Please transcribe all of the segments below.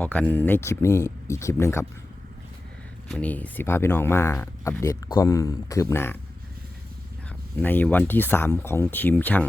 พอกันในคลิปนี้อีกคลิปหนึ่งครับวันนี้สิพาพี่น้องมาอัปเดตความคืบหน้านะครับในวันที่ 3 ของทีมช่าง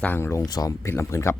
สร้างโรงซ้อมเพชรลำเพลินครับ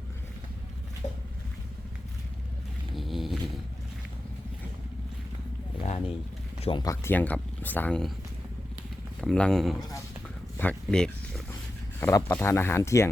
นี่เวลานี้ช่วงพักเที่ยงครับสร้างกำลังพักเบรกรับประทานอาหารเที่ยง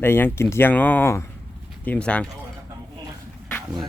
ได้ยังกินเที่ยงเนาะทีมสร้าง นี่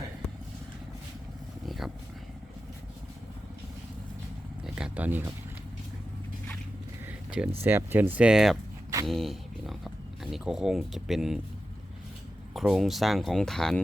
นี่ครับบรรยากาศตอนนี้ครับ เชิญแซบเชิญแซบนี่พี่น้องครับ อันนี้ก็คงจะเป็นโครงสร้างของฐาน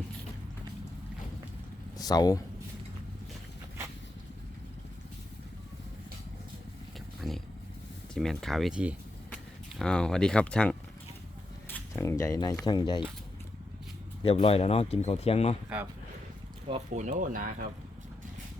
เสาอันนี้จีแมนขาเวทีอ้าวสวัสดีครับช่าง ช่างใหญ่นายช่างใหญ่ เรียบร้อยแล้วเนาะกินข้าวเที่ยงเนาะครับเพราะว่าปูนโอ้หนาครับ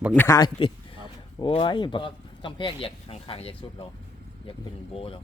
บักหนาเลยติครับโอ้ยเพบัราะกว่ากำแพงอยากข้างๆอยากสุดเราอยากเป็นโบเรา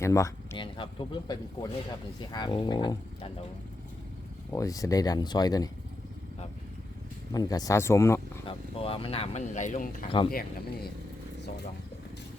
เห็นบ่เนี่ยนะครับ ทุบลงไปเป็นโกนเลยครับเป็นสี่ห้าโอ้ไปหันจันเรา โอ้ยสะได้ดันซอยตัวนี้ครับ มันก็สะสมเนาะ ครับเพราะว่ามันน้ำมันไหลลงทางครับกำแพงแล้วมันนี่สองรอง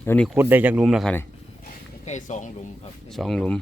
แล้วนี่ขุดได้จักหลุมแล้วค่ะเนี่ยใกล้ๆสองหลุมครับสองหลุม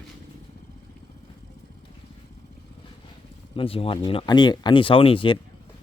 มันสิฮอดนี้เนาะ อันนี้ อันนี้เสานี่เสร็จ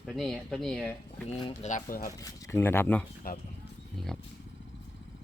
ตัวนี้ตัวนี้ถึงระดับเลยครับ ครึ่งระดับเนาะครับ นี่ครับ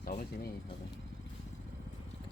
เสามันสินี่ครับ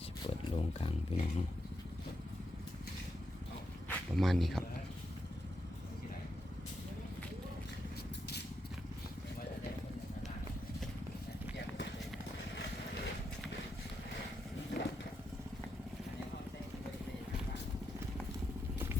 สิเปิดโรงกลางพี่น้อง ประมาณนี้ครับ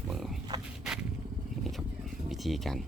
เบิ่งเอานี่ครับ วิธีการ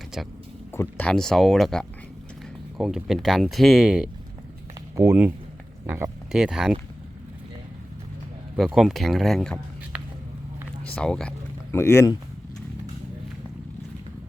ก็จะขุดฐานเสาแล้วก็คงจะเป็นการเทปูนนะครับ เทฐาน เพื่อความแข็งแรงครับ เสากับมืออื่น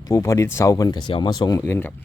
ผู้ผลิตเสาเพิ่นก็สิเอามาส่งมืออื่นครับ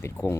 เป็นโครง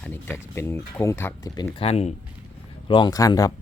อันนี้ก็จะเป็นโครงทักที่เป็นขั้นรองขั้นรับ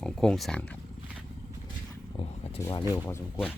ของโครงสร้างครับ โอ้ก็ถือว่าเร็วพอสมควร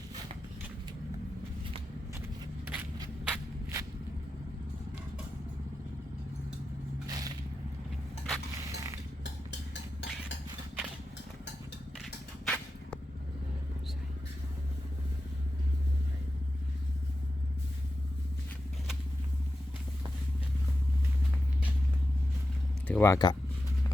ถือว่ากะ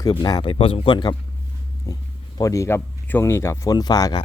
คืบหน้าไปพอสมควรครับพอดีครับช่วงนี้กับฝนฟ้ากะ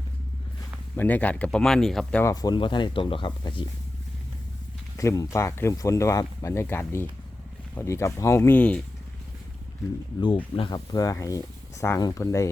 บรรยากาศกับประมาณนี้ครับ แต่ว่าฝนว่าท่านได้ตกดอกครับกะจิคลึ้มฟ้าคลึ้มฝนแต่ว่าบรรยากาศดี พอดีกับเฮามีรูปนะครับ เพื่อให้สร้างเพิ่นได้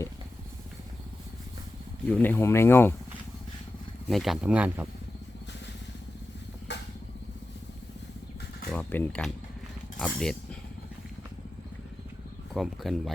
อยู่ในห่มในเงาในการทำงานครับแต่ว่าเป็นการอัปเดต ความเคลื่อนไหว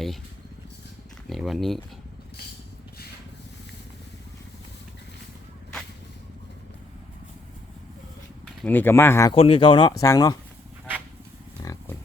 ในวันนี้ วันนี้ก็มาหาคนกี่เก่าเนาะสร้างเนาะหาคน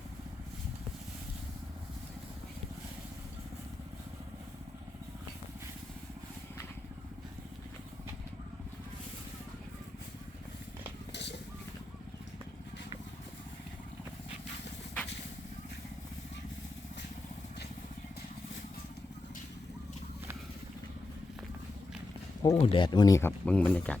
โอ้แดดวันนี้ครับเบิ่งบรรยากาศ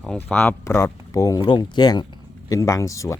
ท้องฟ้าปลอดโปร่งโล่งแจ้งเป็นบางส่วน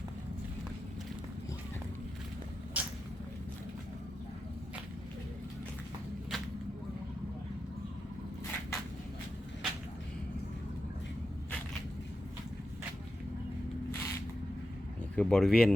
นี่คือบริเวณ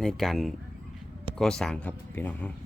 ในการก่อสร้างครับพี่น้อง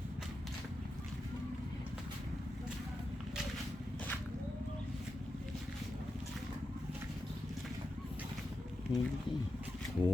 โอ้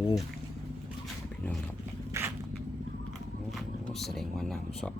พี่น้องครับโอ้สแสดงว่าน้ำสอบ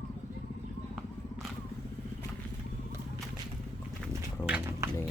โครงเลย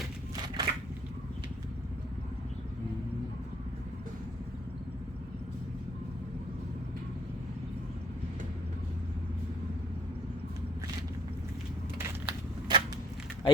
ไอ้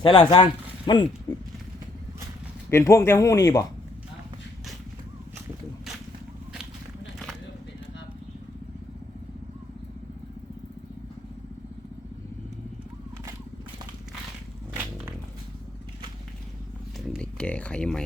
ใช่ล่ะสร้างมันเป็นพวกแต่หู้นี่บ่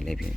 เลยพี่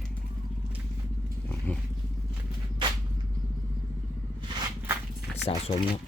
สะสมเนาะ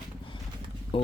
โอ้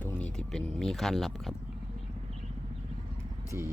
ตรงนี้ที่เป็นมีขั้นลับครับ ที่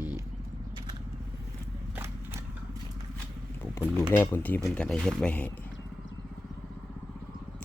ผู้เพิ่นดูแลพื้นที่เพิ่นก็ได้เฮ็ดไว้ให้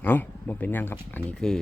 เอาบ่เป็นยังครับ อันนี้คือ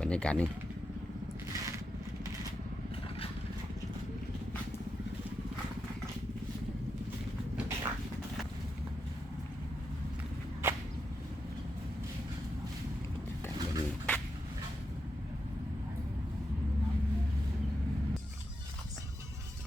บรรยากาศนี่การเบิ่ง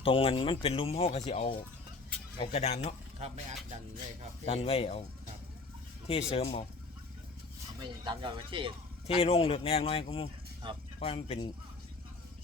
ตรงนั้นมันเป็นหลุมเฮาก็สิเอาเอากระดานเนาะครับไม่อัดดันเลยครับดันไว้เอาที่เสริมเอาไม่ดันเราไปที่ที่ลงเลือกแนงหน้อยก็มูครับเพราะมันเป็น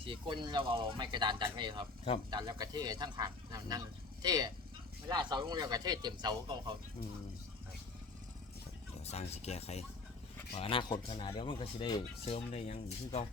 สีก้นเราเอาไม้กระดานดันไว้ครับครับดันแล้วกระเททั้งขางนั่นนั่นเทเวลาเสาลงแล้วกระเทเต็มเสาเขาเขาอืมเดี๋ยวสร้างสิแก้ไขว่าอนาคตขนาดเดี๋ยวมันก็สิได้เสริมได้หยังอยู่คือเก่า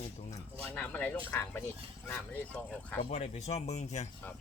คือตรงนั้นเพราะว่าน้ำมันไหลลงขางไปนี่น้ำมันได้ซองออกขาง ก็บ่ได้ไปซ่อมเบิ่งเทียครับ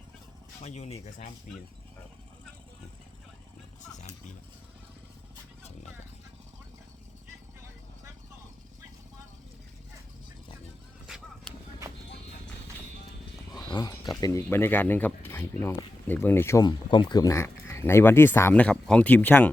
มาอยู่นี่ก็สามปีแล้วครับ สิสามปีแล้วตรงนั้นก็เอาก็เป็นอีกบรรยากาศหนึ่งครับ ให้พี่น้องในเบื้องในชมความคืบหน้าในวันที่ 3 นะครับ ของทีมช่าง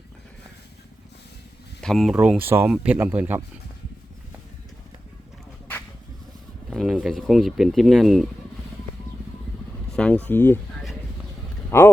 ทำโรงซ้อมเพชรลำเพลินครับทาง นั้นก็สิคงสิเป็นทีมงานสร้างสี เอา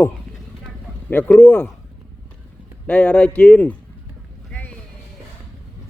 แม่ครัว ได้อะไรกิน ได้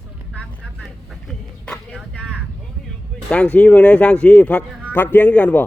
ส้มตำกับมันเดี๋ยวจ้าสร้างสีบางไดสร้างสีพักพักเที่ยงกันบ่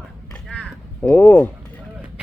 จ้าโอ้ อ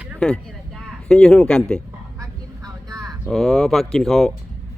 ยู่น้ำกันนี่ละจ้าอยู่ร่วมกันติพักกินข้าวจ้าเออพักกินข้าว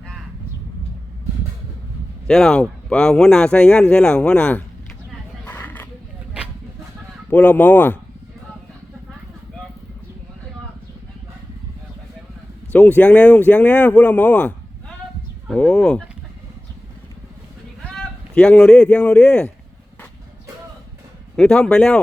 จ้า ใช่แล้วอ่าหัวหน้าใส่งานใช่แล้วหัวหน้า ผู้เราเมาอะส่งเสียงแน่ส่งเสียงแน่ผู้เราเมาอะโอ้เทียงเราดิเทียงเราดิคือทำไปแล้ว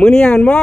มือนี้หันบ่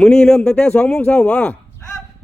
มือนี้เริ่มตั้งแต่สองโมงเช้าบ่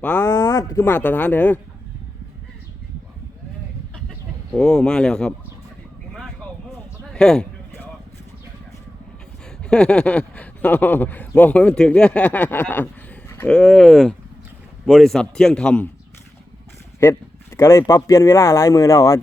ปาดคือมาตรฐานเถอะโอ้ มาแล้วครับ บอกให้มันถึกเด้อเออ บริษัทเที่ยงธรรมเฮ็ดก็เลยปรับเปลี่ยนเวลาหลายมือแล้วอะ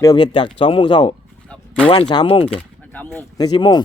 เริ่มเฮ็ดจากสองโมงเช้าครับเมื่อวานสามโมงเถอะวันสามโมงในสิบโมง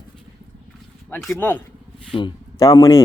วันสิบโมงอืมแต่ว่ามื้อนี้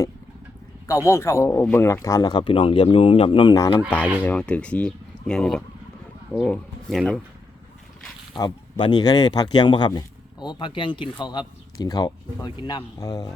เก้าโมงเช้า โอ้โอ้เบิ่งหลักฐานแล้วครับพี่น้องเดี๋ยวอยู่หยับน้ำหนาน้ำตาอยู่ใช่ไหมตึกสีแม่นอยู่ดอกโอ้แม่นอยู่เอาบัดนี้ก็ได้พักเที่ยงบ่ครับเนี่ย โอ้พักเที่ยงกินข้าวครับกินข้าวข้าวกินน้ เออ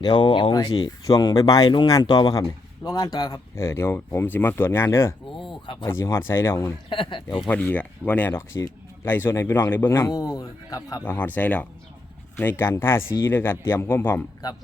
เดี๋ยวเอาสิช่วงบ่ายๆโรงงานต่อบ่ครับเนี่ยำโรงงานต่อครับ เออเดี๋ยวผมสิมาตรวจงานเด้อโอ้ครับคว่ารับสิฮอดไซแล้วมื้อนี้ เดี๋ยวพอดีก็บ่แน่ดอกสิไล่สดให้พี่น้องได้เบิ่งนํโอ้ครับครับว่าฮอดไซแล้ว ในการท่าสีหรือการเตรียมความพร้อมครับ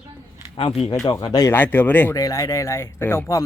ทางพี่เขาเจ้าก็ได้หลายเติบแล้วเด้โอ้ได้ไรได้ไรเอก็อต้องพร้อม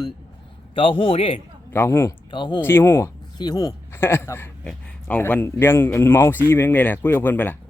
จอหูดิเจ้าฮู้จอหูสีฮู้สี่หูครับ เอาวันเรื่องเมาสีเป็นจังได๋ล่ะคุยกับเพิ่นไปล่ะ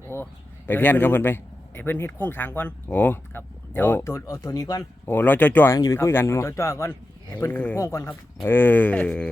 โอ้ไป เพี้ยนกับเพิ่นไป ไอ้เพิ่นเฮ็ดโครงสร้างก่อนโอ้ ครับเดี๋ยวโอ้ เอาตัวเอาตัวนี้ก่อนโอ้เราจ่อยๆยังอยู่ไปคุยกันครับบ่เอาจ่อๆก่อนให้เพิ่นขึ้นโครงก่อนครับเออ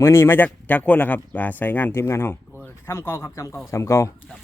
มื้อนี้มาจากจากคนล่ะครับอ่าใส่งานทีมงานเฮาโอ้ทำเก่าครับทำเก่าสำเก่าครับ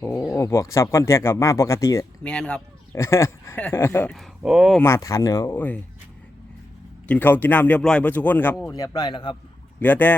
โอ้พวกซับคอนแทคกับมาปกติ แม่นครับ โอ้มาทันเหรอโอ้ยกินข้าวกินน้ำเรียบร้อยเบิดทุกคนครับ โอ้เรียบร้อยแล้วครับเหลือแต่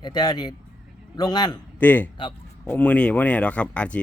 แต่แต่ที่โรงงานเต้ครับ โอ้มือนี้ว่าเนี่ยดอกครับอาจจะ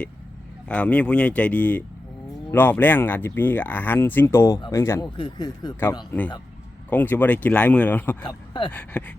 เอ่อมีผู้ใหญ่ใจดีโอ้รอบแรงอาจจะมีอาหารสิงโตครับเบิ่งจัน โอ้คือคือคือครับพี่องนี่ ครับคงสิบ่ได้กินหลายมื้อแล้วเนาะ ครับ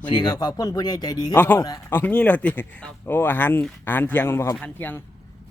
วันนี้ก็ขอบคุณผู้ใหญ่ใจดีขึ้นเอาแล้ว เอามีแล้วติครับ โอ้อาหารอาหารเที่ยงมันบ่ครับทันเที่ยง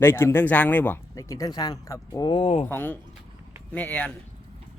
ได้กินทั้งช้างเลยบ่ได้กินทั้งช่างครับ โอ้ของแม่แอน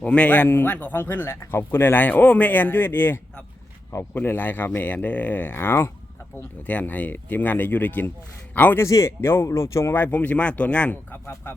โอ้แม่แอน ว่านของของเพิ่นแหละ ขอบคุณหลายๆ โอ้แม่แอน USA ครับ ขอบคุณหลายๆครับแม่แอนเด้อเอาครับ ผมตัวแทนให้ทีมงานได้อยู่ได้กิน เอาจังสิเดี๋ยวลูกชงมาไว้ผมสิมาตรวจงานครับครับครับ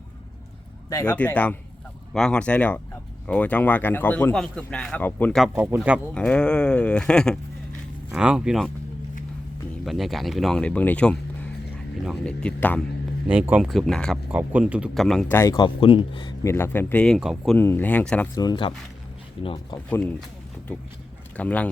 ได้เดี๋คยวรับติดตามครับ ว่าฮอดไซแล้วครับ โอ้จังว่ากันแล้วขอบคุณเงความคืบหน้าครับ ขอบคุณครับ ขอบคุณครับ ครับผม เออ เอาพี่น้องนี่บรรยากาศให้พี่น้องได้เบิ่งได้ชม พี่น้องได้ติดตามในความคืบหน้าครับ ขอบคุณทุกๆกำลังใจ ขอบคุณเมียนหลักแฟนเพลง ขอบคุณแรงสนับสนุนครับ พี่น้องขอบคุณทุกๆกำลัง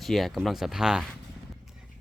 เชียร์กำลังศรัทธา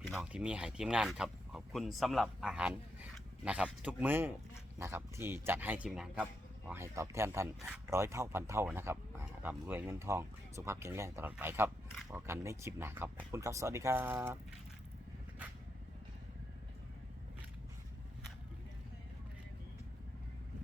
พี่น้องที่มีให้ทีมงานครับ ขอบคุณสำหรับอาหารนะครับ ทุกมื้อนะครับที่จัดให้ทีมงานครับขอให้ตอบแทนท่านร้อยเท่าพันเท่านะครับร่ำรวยเงินทอง สุขภาพแข็งแรงตลอดไปครับพบกันในคลิปหน้าครับขอบคุณครับสวัสดีครับ